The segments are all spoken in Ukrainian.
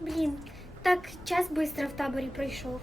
Блін, так час швидко в таборі пройшов.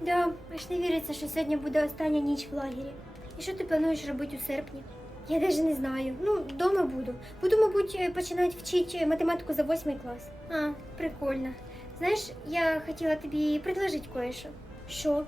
Да, аж не віриться, що сьогодні буде остання ніч в лагері. І що ти плануєш робити у серпні? Я навіть не знаю. Ну, вдома буду. Буду, мабуть, е, починати вчити математику за восьмий клас. А, прикольно. Знаєш, я хотіла тобі предложити кое-що. Що?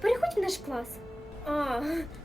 Переходь в наш клас. А,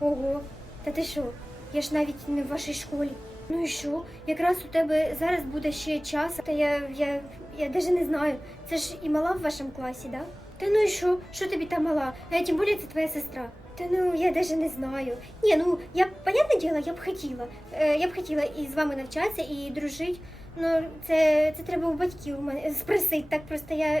ого. Та ти що? Я ж навіть не в вашій школі. Ну і що? Якраз у тебе зараз буде ще час, та я, я, я навіть не знаю. Це ж і мала в вашому класі, да? Та ну і що? Що тобі та мала? А тим більше це твоя сестра. Та ну я навіть не знаю. Ні, ну я понятне діло, я б хотіла. Е, я б хотіла і з вами навчатися, і дружити. Ну, це, це треба у батьків у мене спросити, так просто я,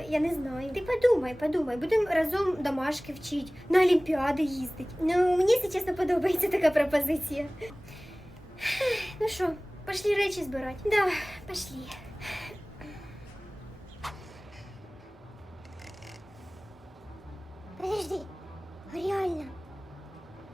я не знаю. Ти подумай, подумай, будемо разом домашки вчити, на Олімпіади їздити. Ну, мені, якщо чесно, подобається така пропозиція. Ну що, пошли речі збирати? Да, пошли. Подожди, реально.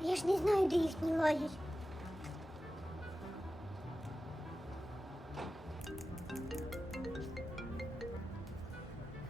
Я ж не знаю, де їхній лагерь.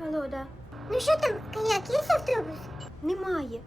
Алло, да. Ну що там, коняк, є автобус? Немає.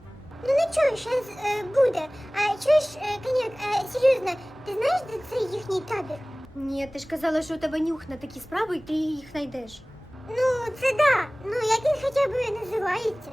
Ну нічого, зараз е, буде. А чуєш, е, коняк, е, серйозно, ти знаєш, де це їхній табір? Ні, ти ж казала, що у тебе нюх на такі справи, і ти їх знайдеш. Ну, це да. Ну, як він хоча б називається?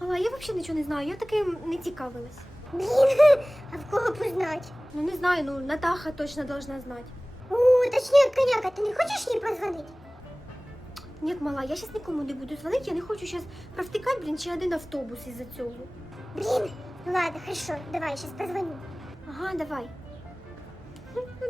Мала, я взагалі нічого не знаю, я таким не цікавилась. Блін, а в кого познать? Ну не знаю, ну Натаха точно должна знати. О, точніше, коняка, ти не хочеш їй позвонити? Ні, мала, я зараз нікому не буду дзвонити, я не хочу зараз провтикати, блін, ще один автобус із-за цього. Блін, ладно, хорошо, давай, зараз позвоню. Ага, давай.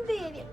Де він?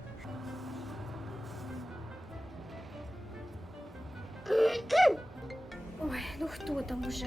Ой, ну хто там уже?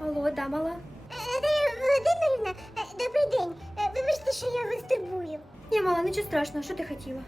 Алло, да, мала? Е, Володимирівна, е, добрий день. Е, Вибачте, що я вас турбую. Ні, мала, нічого страшного, що ти хотіла?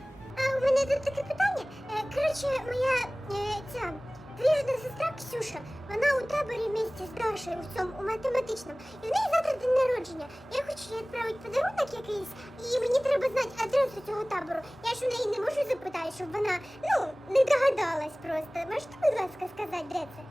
У мене тут таке питання. Е, Коротше, моя е, ця двоюрідна сестра Ксюша, вона у таборі місті Дашею в цьому у математичному. І в неї завтра день народження. Я хочу їй відправити подарунок якийсь, і мені треба знати адресу цього табору. Я ж у неї не можу запитати, щоб вона ну не догадалась просто. Можете, будь ласка, сказати, де це?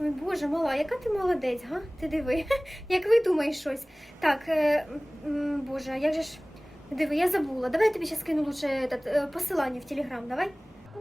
Ой, Боже, мала, яка ти молодець, га? Ти диви, як ви думаєш щось. Так, е, м, Боже, як же ж. Диви, я забула. Давай я тобі ще скину лучше этот, е, посилання в Телеграм, давай?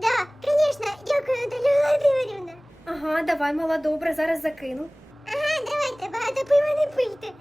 Да, звісно, дякую, Наталя Володимирівна. Ага, давай, мала, добре, зараз закину. Ага, давайте, багато пива не пийте.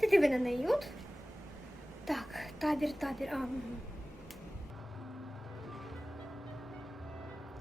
Ти диви на неї, от. Так, табір, табір. А, угу.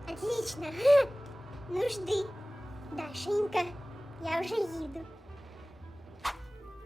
Отлично. Ну жди. Дашенька, я вже їду.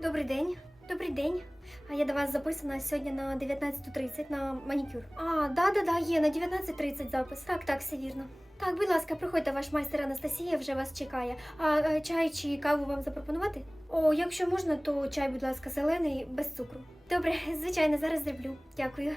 Добрий день. Добрий день. А я до вас записана сьогодні на 19.30 на манікюр. А, да, да, да, є на 19.30 запис. Так, так, все вірно. Так, будь ласка, приходьте, ваш майстер Анастасія вже вас чекає. А е, чай чи каву вам запропонувати? О, якщо можна, то чай, будь ласка, зелений, без цукру. Добре, звичайно, зараз зроблю. Дякую.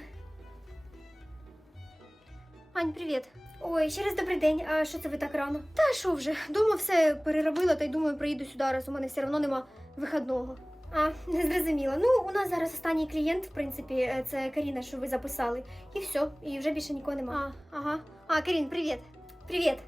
Ань, привіт. Ой, ще раз добрий день. А що це ви так рано? Та що вже? Дома все переробила, та й думаю, приїду сюди, раз у мене все одно нема вихідного. А, не зрозуміла. Ну, у нас зараз останній клієнт, в принципі, е, це Каріна, що ви записали. І все, і вже більше нікого нема. А, ага. А, Карін, привіт. Привіт.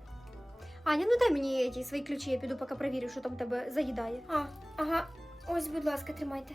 Аня, ну дай мені ті свої ключі, я піду поки перевірю, що там тебе заїдає. А, ага. Ось, будь ласка, тримайте.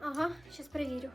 Ага, щас перевірю.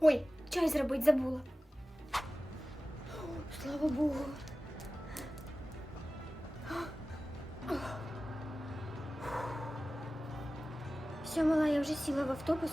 Ой, чай зробить забула. Слава Богу. Все, мала, я вже сіла в автобус.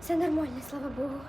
Все нормально, слава Богу.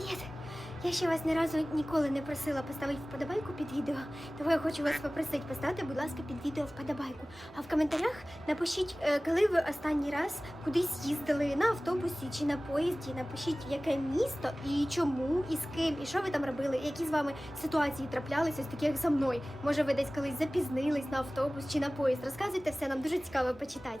Я ще вас ні разу ніколи не просила поставити вподобайку під відео. Тому я хочу вас попросити поставити, будь ласка, під відео вподобайку. А в коментарях напишіть, е, коли ви останній раз кудись їздили на автобусі чи на поїзді. Напишіть, яке місто і чому, і з ким, і що ви там робили, які з вами ситуації траплялися, ось такі як за мною. Може, ви десь колись запізнились на автобус чи на поїзд. Розказуйте все, нам дуже цікаво почитати.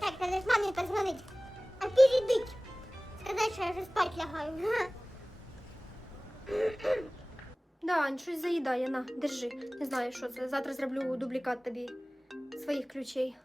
Так, треба ж мамі позвонити. Опередить. Сказати, що я вже спать лягаю. Га. Да, щось заїдає, на, держи. Не знаю, що це. Завтра зроблю дублікат тобі своїх ключей.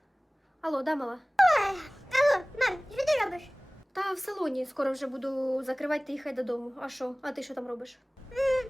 Алло, да, мала? Алло, мам, що ти робиш? Та в салоні скоро вже буду закривати та їхати додому. А що? А ти що там робиш? М,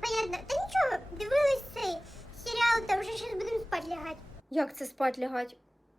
Понятно. Та нічого, дивилась цей серіал, та вже зараз будемо спати лягати. Як це спать лягать?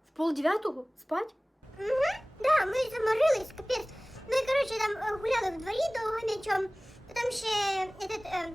В пол дев'ятого? Спать? Угу, да, ми заморились, капець. Ми, коротше, там е, гуляли в дворі довго м'ячом, потім ще этот, е,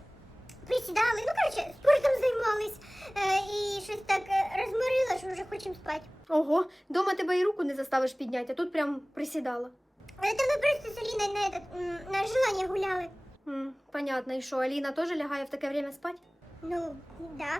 присідали, ну, коротше, спортом займались. Е, і щось так е, розморило, що вже хочемо спати. Ого, дома тебе і руку не заставиш підняти, а тут прям присідала. Але там ми просто з Аліною на, этот, м, на желання гуляли. М, понятно, і що, Аліна теж лягає в таке время спать? Ну, да.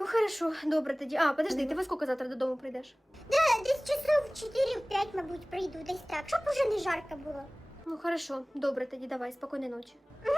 Ну хорошо, добре тоді. А, подожди, ти во скільки завтра додому прийдеш? Да, десь часов 4-5, мабуть, прийду, десь так, щоб уже не жарко було. Ну хорошо, добре тоді, давай, спокійної ночі. Угу.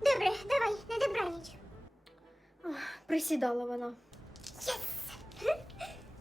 Добре, давай, на добраніч. Присідала вона. Єс!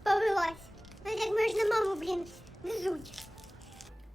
Повелась. Ну так можна маму, блін, везуть.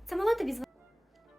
Це мала тобі звонила?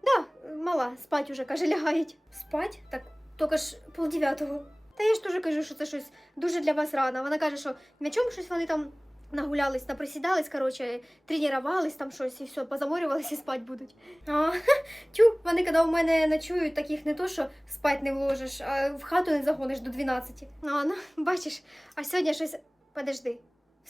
Да, мала, спать уже, каже, лягають. Спать? Так, тільки ж полдев'ятого. Та я ж теж кажу, що це щось дуже для вас рано. Вона каже, що м'ячом щось вони там нагулялись, наприсідались, коротше, тренувались там щось і все, позаморювались і спать будуть. А, тю, вони коли у мене ночують, таких не то, що спать не вложиш, а в хату не загониш до 12. А, ну, бачиш, а сьогодні щось. Подожди. В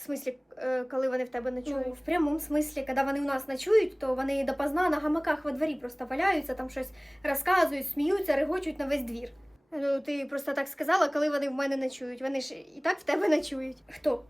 смислі, е, коли вони в тебе ночують? Ну, в прямому смислі, коли вони у нас ночують, то вони допоздна на гамаках во дворі просто валяються, там щось розказують, сміються, регочуть на весь двір. Ну, ти просто так сказала, коли вони в мене ночують. Вони ж і так в тебе ночують. Хто?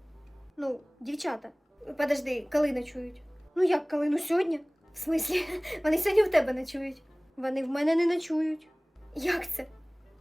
Ну, дівчата. Подожди, коли ночують? Ну як коли? Ну сьогодні? В смислі, вони сьогодні в тебе ночують. Вони в мене не ночують. Як це?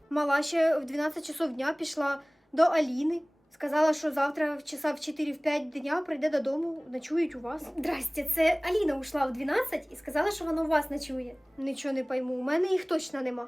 Мала ще в 12 часов дня пішла до Аліни. Сказала, що завтра в часа в 4-5 дня прийде додому, ночують у вас. Здрасте, це Аліна ушла в 12 і сказала, що вона у вас ночує. Нічого не пойму, у мене їх точно нема.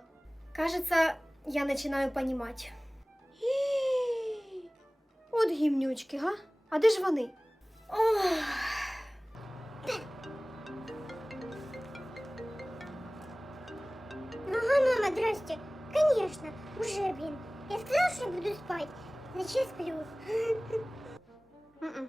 Кажется, я починаю понімати. От гімнючки, га? А де ж вони? Ох. Ага, мама, здрасте. Конечно, уже, блин. Я сказала, що буду спать. Значить, сплю. М-м.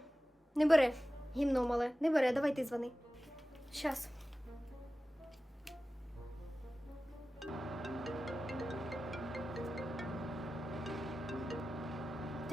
Не бере. Гімно мале, не бере, давай ти дзвони. Щас.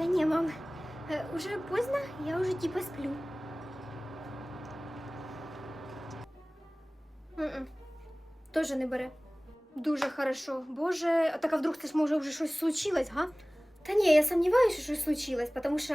Та ні, мам, е, уже поздно, я уже типа сплю. Тоже не бере. Дуже хорошо. Боже, а так а вдруг це ж може вже щось случилось, га? Та ні, я сумніваюся, що щось случилось, тому що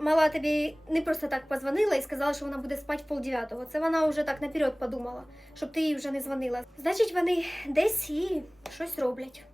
мала тобі не просто так позвонила і сказала, що вона буде спати в полдев'ятого. Це вона вже так наперед подумала, щоб ти їй вже не дзвонила. Значить, вони десь і щось роблять.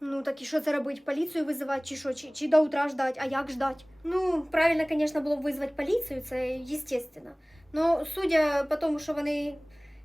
Ну так і що це робить? Поліцію визивати чи що? Чи, чи до утра ждать? А як ждать? Ну, правильно, звісно, було б визвати поліцію, це естественно. Но судя по тому, що вони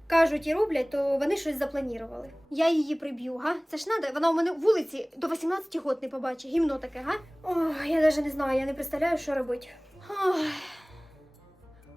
кажуть і роблять, то вони щось запланували. Я її приб'ю, га? Це ж надо. Вона у мене вулиці до 18 год не побачить. Гімно таке, га? Ох, я навіть не знаю, я не представляю, що робити. Ох.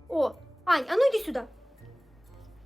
О, Ань, а ну йди сюди.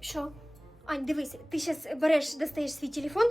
Що? Ань, дивись, ти зараз береш, достаєш свій телефон.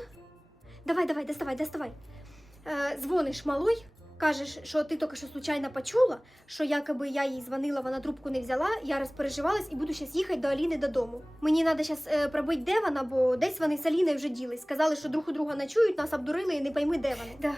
Давай, давай, доставай, доставай. Е, дзвониш малой, кажеш, що ти тільки що случайно почула, що якоби я їй дзвонила, вона трубку не взяла, я розпереживалась і буду зараз їхати до Аліни додому. Мені треба зараз е, пробити, де вона, бо десь вони з Аліною вже ділись. Сказали, що друг у друга ночують, нас обдурили і не пойми, де вони. Да,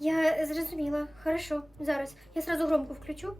я зрозуміла. Хорошо, зараз. Я сразу громко включу.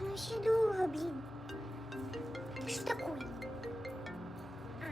Ну ще довго, блін. Що такое?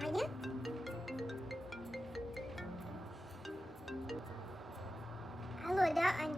Аня? Алло, да, Ань?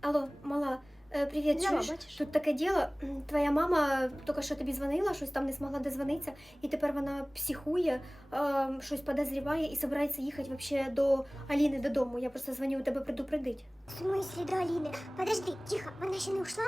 Алло, мала, е, привіт, чуєш? бачиш? Тут таке діло. Твоя мама тільки що тобі дзвонила, щось там не змогла дозвонитися, і тепер вона психує, е, щось подозріває і збирається їхати вообще до Аліни додому. Я просто дзвоню тебе предупредить. В смысле до Аліни? Подожди, тихо, вона ще не ушла?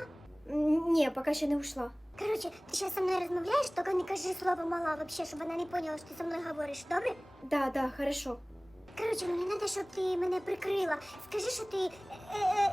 М, Ні, поки ще не ушла. Короче, ти зараз со мною розмовляєш, тільки не кажи слово мала вообще, щоб вона не поняла, що ти со мною говориш, добре? Да, да, хорошо. Короче, мені треба, щоб ти мене прикрила. Скажи, що ти е,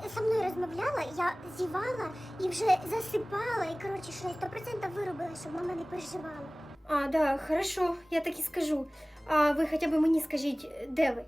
е, со мною розмовляла, я зівала і вже засипала, і коротше, що я 100% виробила, щоб мама не переживала. А, да, хорошо, я так і скажу. А ви хоча б мені скажіть, де ви?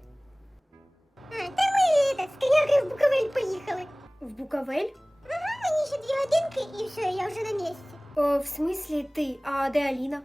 коняки в Буковель поїхали. В Букавель? Ага, мені ще дві годинки і все, я вже на місці. О, в смислі ти, а де Аліна?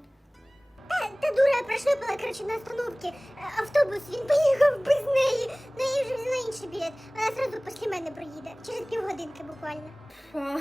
Та, та дура прошлепала, коротше, на остановці. Е, Автобус, він поїхав без неї. Ну, я вже взяла інший білет. Вона зразу після мене проїде. Через півгодинки буквально. А,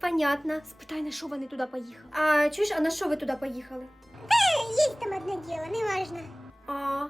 понятно. Спитай, на що вони туди поїхали. А чуєш, а на що ви туди поїхали? Е, Є там одне діло, неважно. А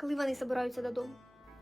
коли вони збираються додому?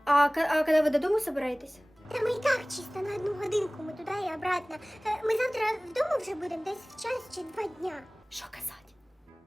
А, а коли ви додому збираєтесь? Та ми і так чисто на одну годинку, ми туди і обратно. Е, Ми завтра вдома вже будемо десь в час чи два дня. Що казати?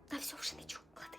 Та все вже не чу, клади.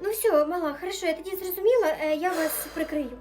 Ну все, мала, хорошо, я тоді зрозуміла, е, я вас прикрию.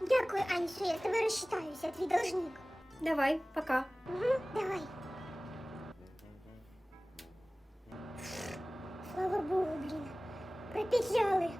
Дякую, Ань, все, я з тобою розчитаюся, твій должник. Давай, пока. Угу, давай. Слава Богу, блін. Пропетляли.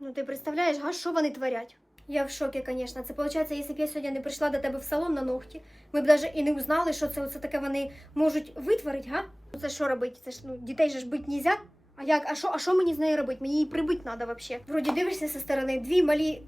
Ну ти представляєш, га, що вони творять? Я в шокі, звісно. Це виходить, якщо б я сьогодні не прийшла до тебе в салон на ногті, ми б навіть і не узнали, що це оце таке вони можуть витворити, га? Ну, Це що робити? Це ж ну дітей же ж бити нельзя. А як? А що, а що мені з нею робити? Мені її прибити треба взагалі. Вроді дивишся зі сторони дві малі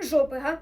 жопи, га?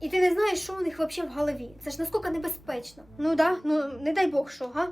І ти не знаєш, що у них взагалі в голові. Це ж наскільки небезпечно. Ну да, ну не дай Бог що, га?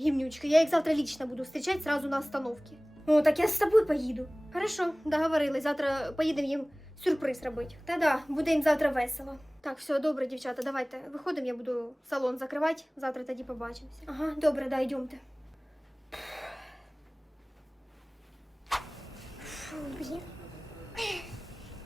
Гімнючка, я їх завтра лично буду зустрічати сразу на остановці. Ну, так я з тобою поїду. Хорошо, договорились. Завтра поїдемо їм сюрприз робити. Та да, буде їм завтра весело. Так, все, добре, дівчата, давайте виходимо, я буду салон закривати. Завтра тоді побачимося. Ага, добре, да, йдемте.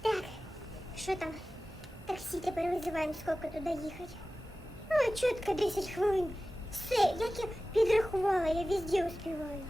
Так, що там? Таксі тепер визиваємо, скільки туди їхати. А, чітко 10 хвилин. Все, як я підрахувала, я везде успіваю.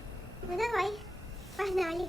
Ну давай, погнали.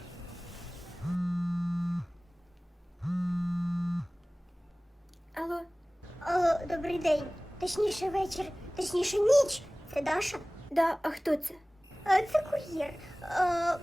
Добрий день. Точніше вечір, точніше ніч. Це Даша? да, а хто це? Е, Це кур'єр. Е,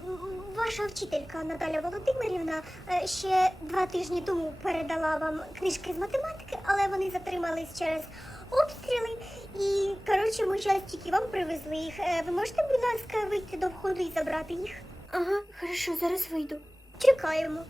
Ваша вчителька Наталя Володимирівна е, ще два тижні тому передала вам книжки з математики, але вони затримались через обстріли. І коротше, ми зараз тільки вам привезли їх. Ви можете, будь ласка, вийти до входу і забрати їх? Ага, хорошо, зараз вийду. Чекаємо.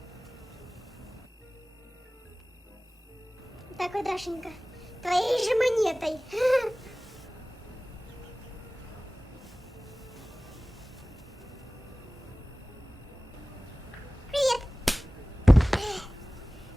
Так, Дашенька, твоєю же монетой. Привіт.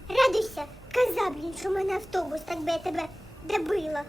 Радуйся, каза, блін, що в мене автобус, так би я тебе добила.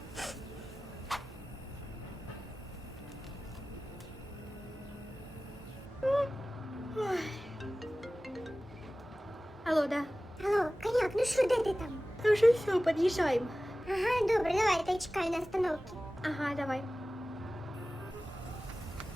Алло, да. Алло, коняк, ну що, де ти там? Ну вже все, під'їжджаємо. Ага, добре, давай, я чекаю на остановці. Ага, давай.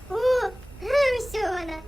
О, га, все вона.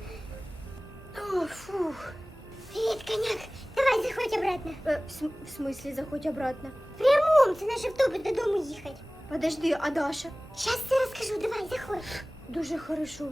О, фух. Привіт, коняк. Давай, заходь обратно. Е, в, см- в смислі, заходь обратно. Прямом, це наш автобус додому їхати. Подожди, а Даша? Щас все розкажу, давай, заходь. Дуже хорошо.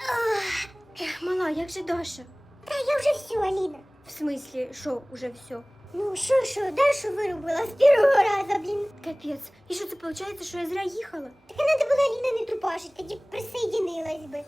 Ох, Ех, мала, як же Даша? та я вже все, Аліна. В смислі, що, уже все? Ну, що, що, Дашу виробила з першого разу, блін. Капець. І що це виходить, що я зря їхала? Так треба було Ліна не трупашить, тоді б присоединилась би.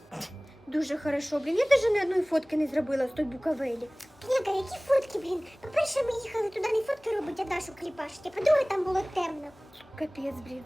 Дуже хорошо, блін. Я навіть ні одної фотки не зробила з той букавелі. Княга, які фотки, блін? По-перше, ми їхали туди не фотки робити, а Дашу кліпашити. А по-друге, там було темно. Капець, блін.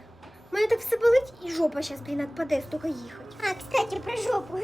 Мене так все болить і жопа зараз, блін, отпаде, стільки їхати. А, кстати, про жопу.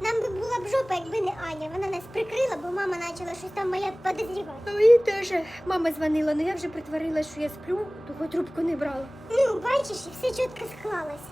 Нам би була б жопа, якби не Аня. Вона нас прикрила, бо мама почала щось там моя подозрівати. Мені теж мама дзвонила, але я вже притворила, що я сплю, того трубку не брала. Ну, бачиш, і все чітко склалось.